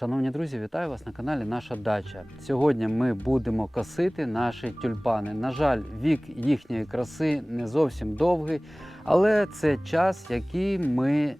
Шановні друзі, вітаю вас на каналі Наша Дача. Сьогодні ми будемо косити наші тюльпани. На жаль, вік їхньої краси не зовсім довгий, але це час, який ми е,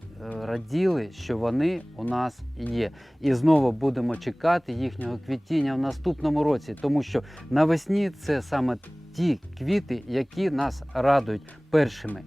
раділи, що вони у нас є. І знову будемо чекати їхнього квітіння в наступному році, тому що навесні це саме ті квіти, які нас радують першими.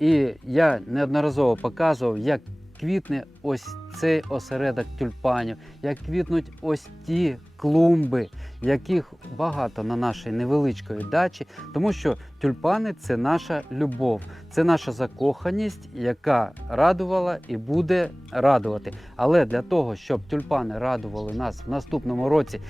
І я неодноразово показував, як квітне ось цей осередок тюльпанів, як квітнуть ось ті клумби, яких багато на нашій невеличкої дачі, тому що тюльпани це наша любов, це наша закоханість, яка радувала і буде радувати. Але для того, щоб тюльпани радували нас в наступному році.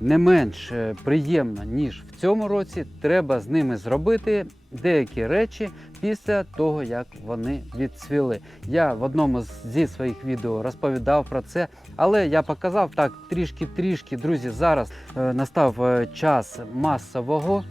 Не менш е, приємно, ніж в цьому році, треба з ними зробити деякі речі після того, як вони відцвіли. Я в одному зі своїх відео розповідав про це, але я показав так трішки-трішки. Друзі, зараз е, настав е, час масового.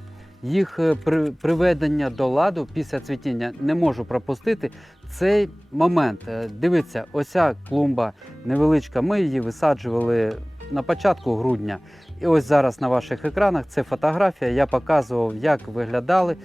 Їх при- приведення до ладу після цвітіння не можу пропустити цей момент. Дивіться, оця клумба невеличка. Ми її висаджували на початку грудня. І ось зараз на ваших екранах це фотографія. Я показував, як виглядали.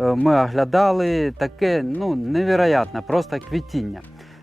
Е, Ми оглядали таке ну, невероятне, просто квітіння.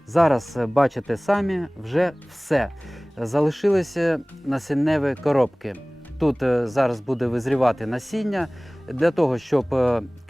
Зараз е, бачите самі вже все. Залишилися насінневі коробки. Тут е, зараз буде визрівати насіння для того, щоб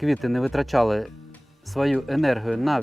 квіти не витрачали свою енергію на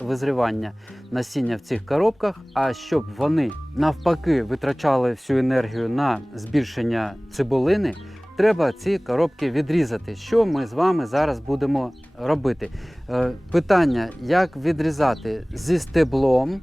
визрівання насіння в цих коробках, а щоб вони навпаки витрачали всю енергію на збільшення цибулини, треба ці коробки відрізати. Що ми з вами зараз будемо робити? Е, Питання, як відрізати зі стеблом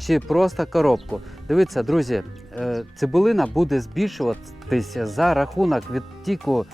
чи просто коробку. Дивіться, друзі, е, цибулина буде збільшуватися за рахунок відтіку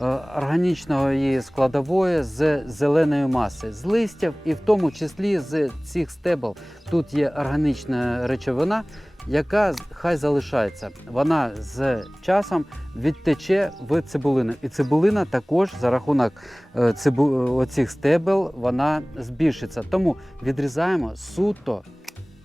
е, органічної складової з зеленої маси, з листів і в тому числі з цих стебел. Тут є органічна речовина, яка хай залишається. Вона з часом відтече в цибулину. І цибулина також за рахунок е, цибу... оцих стебел вона збільшиться. Тому відрізаємо суто,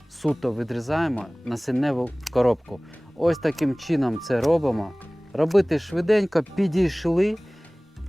суто відрізаємо насінневу коробку. Ось таким чином це робимо. Робити швиденько, підійшли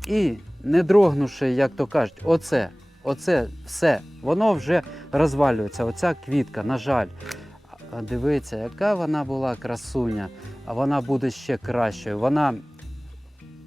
і не дрогнувши, як то кажуть, оце, оце все, воно вже розвалюється. Оця квітка, на жаль. А дивіться, яка вона була красуня, а вона буде ще кращою. Вона,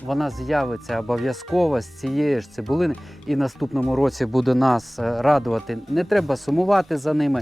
вона з'явиться обов'язково з цієї ж цибулини і наступному році буде нас е, радувати. Не треба сумувати за ними.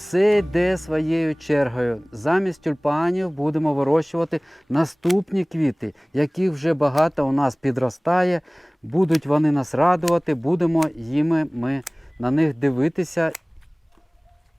Все йде своєю чергою. Замість тюльпанів будемо вирощувати наступні квіти, яких вже багато у нас підростає. Будуть вони нас радувати, будемо їми ми на них дивитися.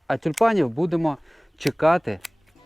А тюльпанів будемо чекати,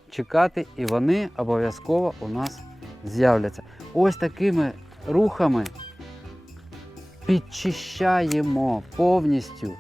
чекати, і вони обов'язково у нас з'являться. Ось такими рухами підчищаємо повністю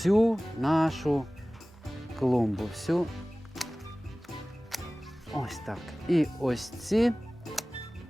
всю нашу клумбу. Всю ось так. І ось ці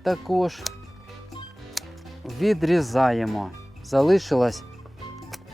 також відрізаємо. Залишилось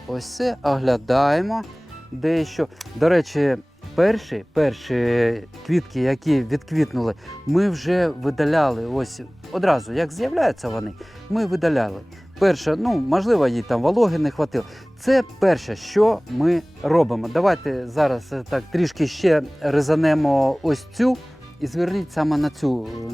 ось це, оглядаємо дещо. До речі, перші, перші квітки, які відквітнули, ми вже видаляли. Ось одразу, як з'являються вони, ми видаляли. Перше, ну можливо, їй там вологи не хватило. Це перше, що ми робимо. Давайте зараз е, так трішки ще резанемо ось цю. І зверніть саме на цю е,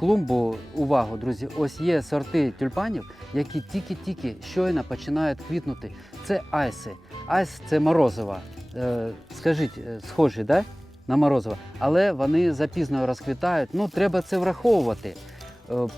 клумбу увагу, друзі. Ось є сорти тюльпанів, які тільки-тільки щойно починають квітнути. Це айси. Айс це морозова. Е, скажіть, схожі, да? на морозова. Але вони запізно розквітають. Ну, треба це враховувати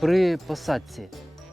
при посадці.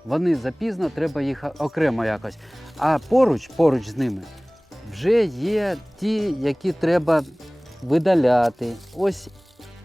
Вони запізно, треба їх окремо якось. А поруч, поруч з ними вже є ті, які треба видаляти. Ось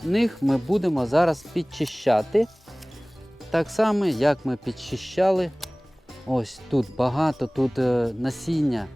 них ми будемо зараз підчищати. Так само, як ми підчищали. Ось тут багато, тут е, насіння,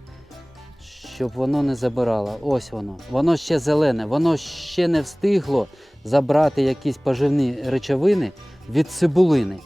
щоб воно не забирало. Ось воно. Воно ще зелене, воно ще не встигло забрати якісь поживні речовини від цибулини.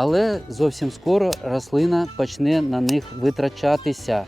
Але зовсім скоро рослина почне на них витрачатися.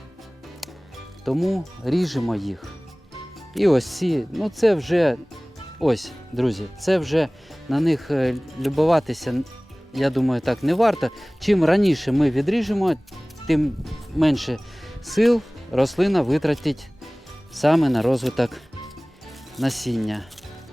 Тому ріжемо їх. І ось ці, ну це вже Ось, друзі, це вже на них е, любуватися, я думаю, так не варто. Чим раніше ми відріжемо, тим менше сил рослина витратить саме на розвиток насіння.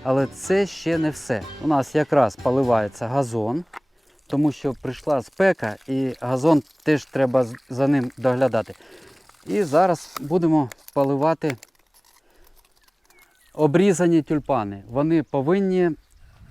Але це ще не все. У нас якраз поливається газон, тому що прийшла спека і газон теж треба за ним доглядати. І зараз будемо поливати обрізані тюльпани. Вони повинні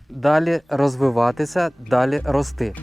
далі розвиватися, далі рости.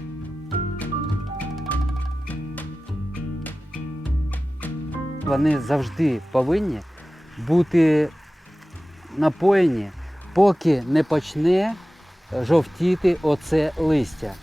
Вони завжди повинні бути напоєні, поки не почне жовтіти оце листя.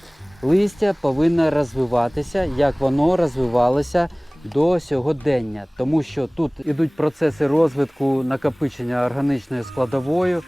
Листя повинно розвиватися, як воно розвивалося до сьогодення, тому що тут ідуть процеси розвитку накопичення органічної складової,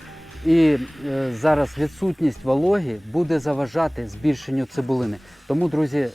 і е, зараз відсутність вологи буде заважати збільшенню цибулини. Тому, друзі,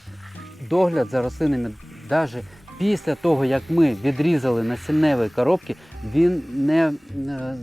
догляд за рослинами навіть після того, як ми відрізали насінневі коробки, він не е,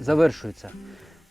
завершується.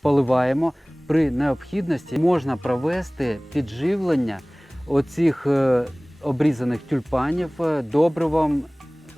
Поливаємо. При необхідності можна провести підживлення оцих е, обрізаних тюльпанів е, добривом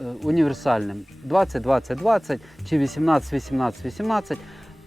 е, універсальним 20-20-20 чи 18-18-18.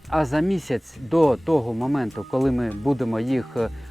А за місяць до того моменту, коли ми будемо їх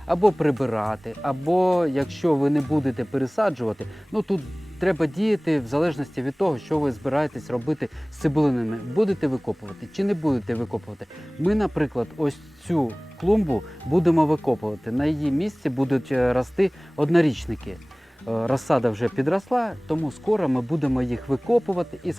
або прибирати, або якщо ви не будете пересаджувати, ну тут треба діяти в залежності від того, що ви збираєтесь робити з цибулинами. Будете викопувати чи не будете викопувати. Ми, наприклад, ось цю клумбу будемо викопувати. На її місці будуть е, рости однорічники. Е, Розсада вже підросла, тому скоро ми будемо їх викопувати і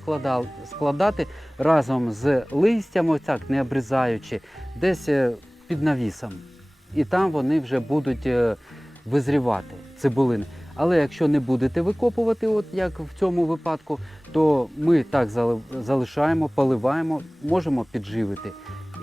складати разом з листям, ось так не обрізаючи, десь е, під навісом. І там вони вже будуть визрівати цибулини. Але якщо не будете викопувати, от як в цьому випадку, то ми так залишаємо, поливаємо, можемо підживити.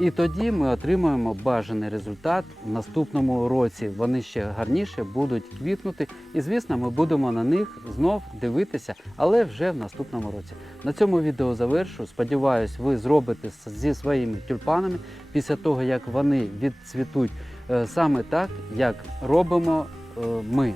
І тоді ми отримаємо бажаний результат в наступному році. Вони ще гарніше будуть квітнути. І звісно, ми будемо на них знов дивитися, але вже в наступному році. На цьому відео завершу. Сподіваюсь, ви зробите зі своїми тюльпанами після того, як вони відцвітуть е, саме так, як робимо е, ми.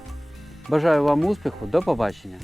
Бажаю вам успіху, до побачення!